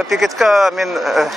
э, пикетка мен э,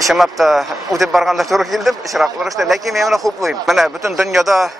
чынлап та үтеп барганда туры килдим ишраклар ләкин мен моны хуплыйм менә бөтен дөньяда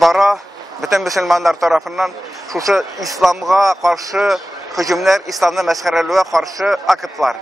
бара бөтен мөселманнар тарафыннан шушы исламга каршы һөҗүмнәр исламны мәсхәрәләүгә каршы актлар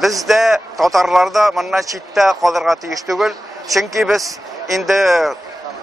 без дә татарларда моннан читтә калырга тиеш түгел чөнки без инде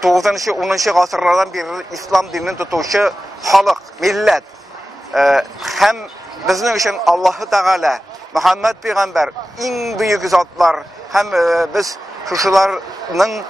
9 10 гасырлардан бирле ислам динен тотучы халык милләт. Һәм безнең өчен аллаһы тәгалә мөхәммәд пәйгамбәр иң бөек затлар һәм без шушыларның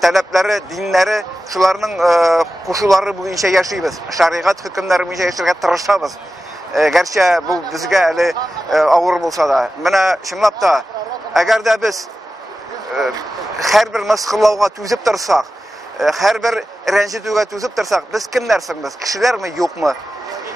таләпләре диннәре шуларның кушулары буенча яшибез шаригать хөкемнәре буенча яшәргә тырышабыз гәрчә бу безгә әле авыр булса да менә чынлап та әгәр дә без һәрбер мыскыллауга түзеп торсак һәрбер рәнҗетүгә түзеп торсак без кемнәр соң без кешеләрме юкмы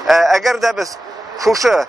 әгәр дә без шушы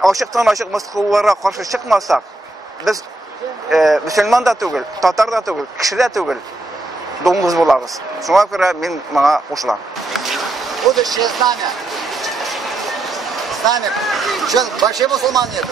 ачыктан ачык мыскылларга каршы чыкмасак без мөселман да түгел татар да түгел кеше дә түгел дуңгыз булабыз шуңа күрә мин моңа кушылам. Будущее знамя. Знамя. Что вообще мусульман нету?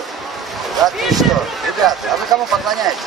Да ты что ребята а вы кому поклоняетесь?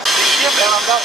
Я вам дал?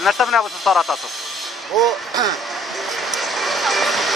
Нәрсә бусы таратасыз bu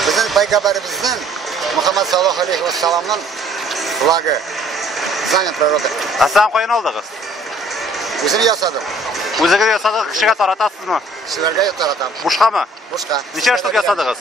bizning payg'ambarimizning muhammad sallallohu alayhi vasallamning flagi знамя пророка Асан қойын алдыңыз? o'zim yasadim Өзіңіз ясадыңыз кішіге таратасызмы? kishilarga taratam Бушқамы? boshqa Неше штук ясадыңыз?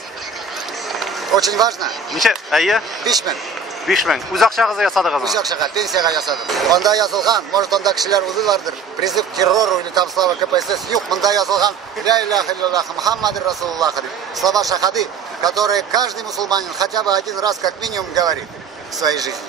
очень важно Неше? Әйе? besh ming 5000. Үз ақшаңызды ясадыңызмы? Үз ақшаға пенсияға ясадым онда yazılған может онда кісілер ойлайларdır призыв к террору или там слава кпсс жоқ мында yazılған ля иляха илляллах мухаммад расулуллах слова шахады которые каждый мусульманин хотя бы один раз как минимум говорит в своей жизни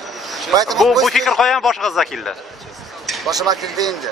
поэтому пусть фикір қойған башыңызға келді. башыма келді енді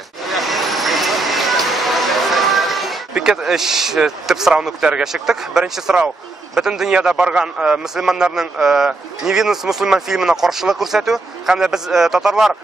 Пикет эш төп сорауны күтәргә чыктык. Беренче сорау бөтен дөньяда барган э, мөселманнарның э, невинность мусульман фильмына каршылык күрсәтү һәм дә без э, татарлар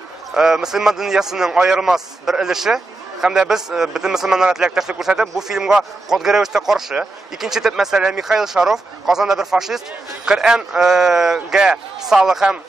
һәм дә без бөтен мөселманнарга теләктәшлек күрсәтеп бу фильмга катгый рәвештә каршы. Икенче төп мәсьәлә Михаил Шаров, Казанда бер фашист, Коръәнгә салы һәм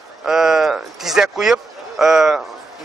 тизәк куеп,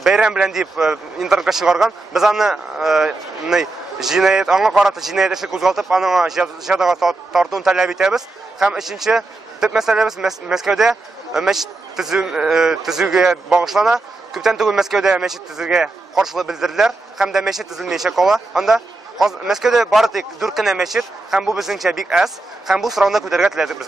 бәйрәм белән дип интернетка чыгарган. Без аны э, ни җинаят аңа карата җинаят эше кузгатып, аның җәзага тартуын таләп итәбез. Һәм өченче төп мәсьәләбез Мәс- Мәскәүдә э, мәчет төзү э, төзүгә багышлана. Күптән түгел Мәскәүдә мәчет төзүгә каршылык белдерделәр һәм дә мәчет төзелмәйчә кала. Анда Мәскәүдә бары тик дүрт кенә мәчет һәм бу безнеңчә бик әз һәм бу сорауны күтәргә теләдек без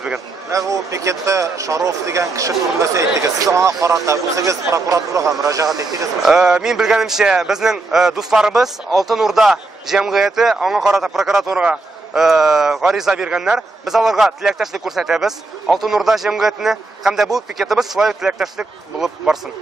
бүген. Менә бу пикетте Шаров дигән кеше турында әйттегез. Сез аңа карата үзегез прокуратурага мөрәҗәгать иттегезме? Э, Мин белгәнемчә, безнең э, дусларыбыз Алтын Урда җәмгыяте аңа карата прокуратурага э, гариза биргәннәр. Без аларга теләктәшлек күрсәтәбез. Алтын Урда җәмгыятене һәм дә бу пикетыбыз шулай ук теләктәшлек булып барсын.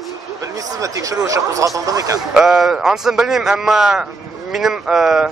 Белмисезме, тикшерү эше кузгатылдымы икән? Э, Ансын белмим, әмма минем э,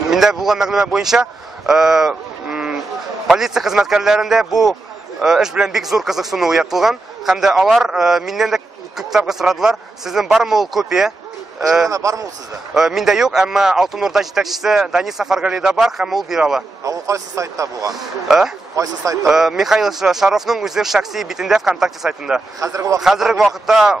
миндә булган мәгълүмат м, полиция хезмәткәрләрендә бу э, эш белән бик зур кызыксыну уятылган һәм дә алар миннән дә күп тапкыр сорадылар. Сезнең бармы ул копия? Э, Менә бармы ул сездә? Э, Миндә юк, әмма Алтын Урда җитәкчесе Данис Сафаргалида бар һәм ала. Ә ул кайсы сайтта булган? Э? Кайсы сайтта? Михаил Шаровның үзенең шәхси битендә ВКонтакте сайтында. Хәзерге вакытта Хәзерге вакытта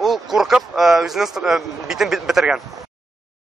ул куркып э,